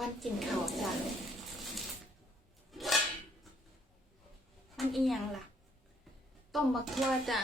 ก้อนกินขาวจ้ะมันอียังล่ะ ต้มบักทั่วจ้ะ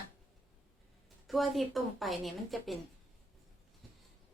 ทั่วที่ต้มไปเนี่ยมันจะเป็น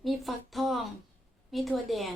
มีฟักทอง มีถั่วแดง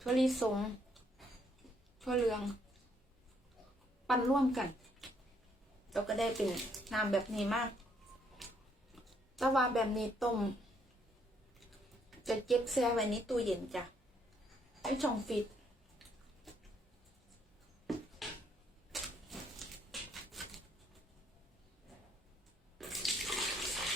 ถั่วลิสงถั่วเหลือง ปั้นร่วมกันเราก็ได้เป็นน้ำแบบนี้มากแต่ว่าแบบนี้ต้มจะเก็บแช่ไว้ในตู้เย็นจ้ะ ให้ช่องฟิต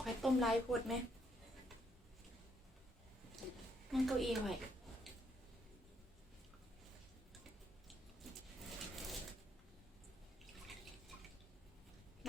ควายต้มลายโพดไหมนั่งเก้าอี้ไว้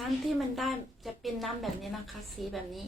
น้ำที่มันได้จะเป็นน้ำแบบนี้นะคะ สีแบบนี้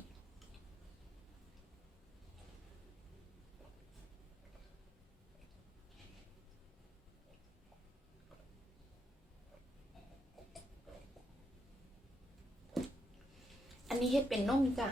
อันนี้เฮ็ดเป็นนมจ้ะ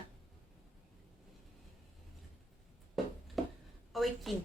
เอาไว้กิน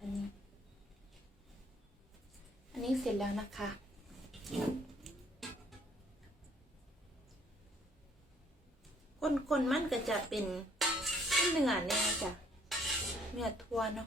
อันนี้ อั นี้เสร็จแล้วนะคะ คนๆมันก็จะเป็นเนื้อเนี่ยจ้ะเนื้อทั่วเนาะ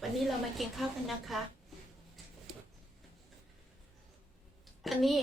วันนี้เรามากินข้าวกันนะคะ อันนี้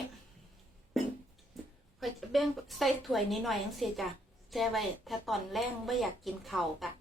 แบ่งใส่ถ้วยนิดหน่อยยังเสียจ้ะแช่ไว้ถ้าตอนแรกไม่อยากกินเข่ากะ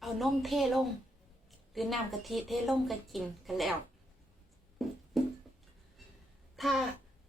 เอานมเทลง หรือน้ำกะทิเทลงก็กินกันแล้ว ถ้า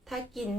ถ้ากิน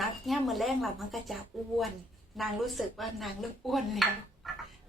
นักเนี่ยมือแรงเรามันก็จะอ้วน นางรู้สึกว่านางเริ่มอ้วนแล้ว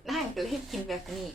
นางก็เลยกินแบบนี้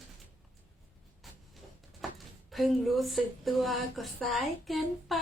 เพิ่งรู้สึกตัวก็สายเกินไป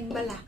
นบละ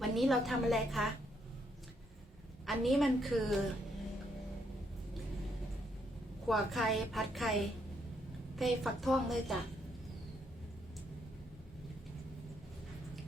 วันนี้เราทำอะไรคะ อันนี้มันคือขัวไข่ผัดไข่ใส่ฝักทองเลยจ้ะ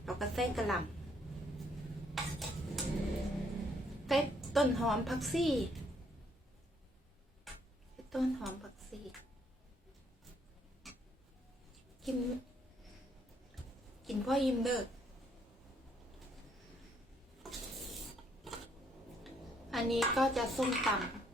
เราก็ใส่กระหล่ำใส่ต้นหอมผักซี่ ต้นหอมผักซี่ กิน กินพ่ออิ่มเด้ออันนี้ก็จะส้มต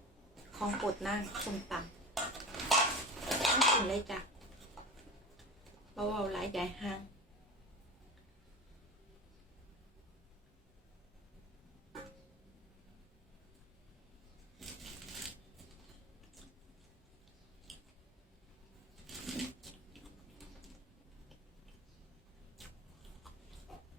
ำของปดนางส้มตำน่ากินเลยจ้ะเบาๆหลายใหญ่ห้าง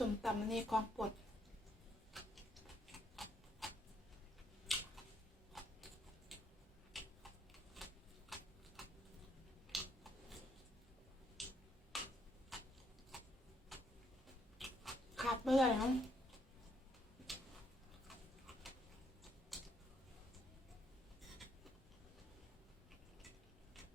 สมตำอันนี้ของปดขาดไม่ได้นอะ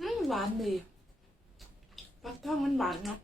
อืม หวานดีปลาทองมันหวานเนาะ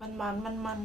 มันหวานมันมัน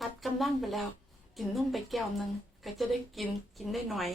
ตัดกำลังไปแล้ว กินนุ่มไปแก้วหนึง ก็จะได้กินกินได้หน่อย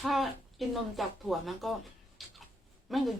ถ้ากินนมจากถั่วมันก็ไม่ถึง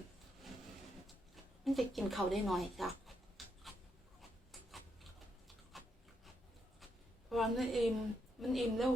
มันจะกินเขาได้น้อยจ้ะเพราะว่ามันอิ่มมันอิ่มแล้ว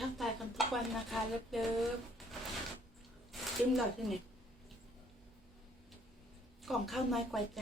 มาทักทายกันทุกวันนะคะเลิฟๆจิ้มหลอดที่นี่กล่องข้าวน้อยกว่าใจ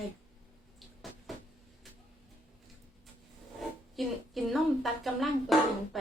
กินกินนมตัดกำลังตัวเองไป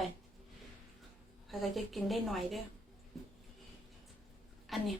ใครจะกินได้หน่อยเด้ออันเนี้ย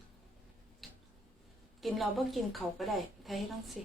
กินเราบ่กินเขาก็ได้ไทยต้องสิ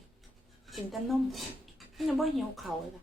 กินแต่นมมันยังบ่หิวเขาเลยจ้ะ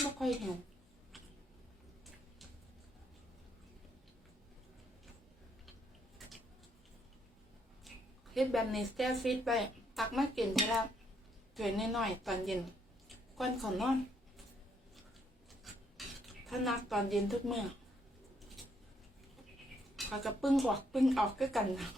ไม่ค่อยหิว เฮ็ดแบบนี้แช่ฟิตไปตักมากินใช่แล้วถ้วยน้อยๆตอนเย็นก่อนขอนอน ถ้านักตอนเย็นทุกเมื่อเขาก็ปึ้งออกปึ้งออกก็กันนะ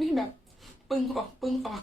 นี่แบบ ปึ้งออกปึ้งออก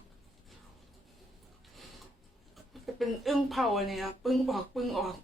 จะเป็นอึ้งเผาอันนี้นะปึ้งออกปึ้งออก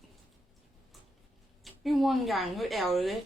นี่ม่วงอย่างด้วยแอวเลย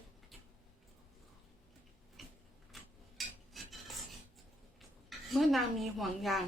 เมื่อนางมีห่วงยาง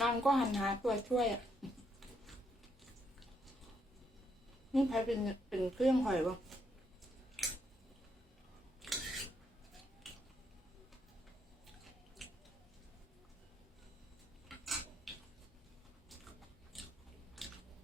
นางก็หันหาตัวช่วยอะนี่ใครเป็นเป็นเครื่องหอยบ้าง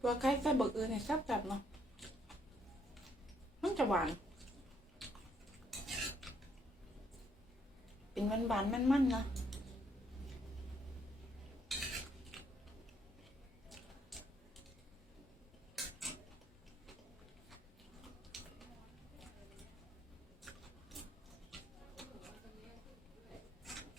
ตัวไก่ไส้เบิกเอือเนี่ยแซ่บจัดเนาะมันจะหวาน เป็นหวานๆมันๆเนาะ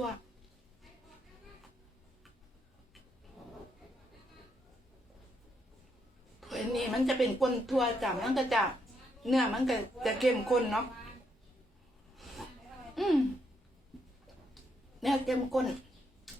ตัวถ้วนี้มันจะเป็นก้นทั่วจ้ะมันก็จะ เนื้อมันก็จะเข้มข้นเนาะ อืมเนื้อเข้มข้น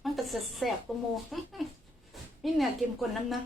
มันก็แสบกว่าหมูนี่เนื้อเข้มข้นน้ำนะ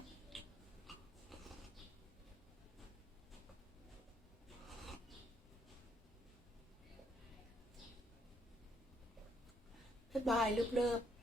บายเลิบๆ